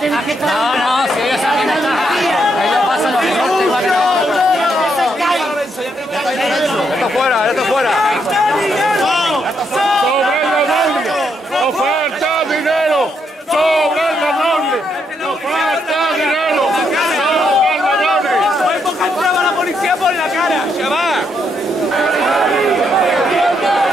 No, no, si ellos saben estar. Ellos pasan los mejores. ¡Esto fuera, esto fuera!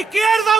izquierda,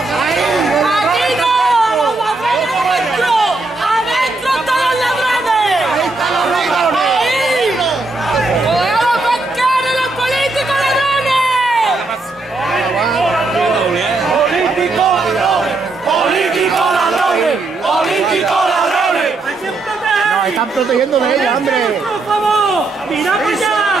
¡Mira para allá!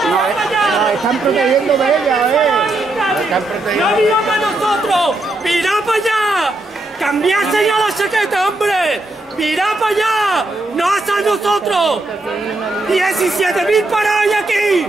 ¡No para allá! están protegiendo de ella, eh. ¡No mira para nosotros! ¡Mira para allá! ¡Cambiarse ya la chaqueta, hombre! ¡Mira para allá! ¡No hasta nosotros! ¡17.000 parados aquí!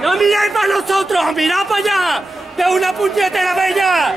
¡No miráis para nosotros! ¡Mira para allá! ¡De una puñetera bella!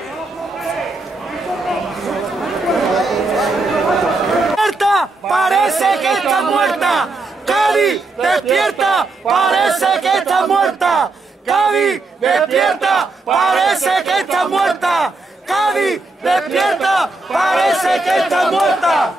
muerta, parece que está muerta. Cádiz, despierta, parece que está muerta. Cádiz, despierta, parece que está muerta. Cádiz, despierta, parece que está muerta.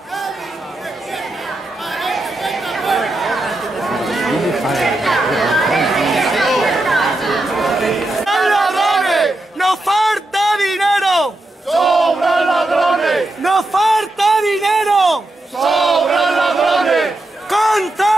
¡Levanta!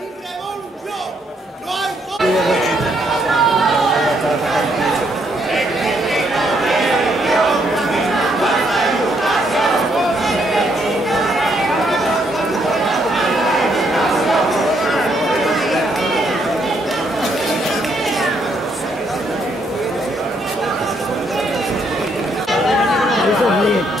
Italian.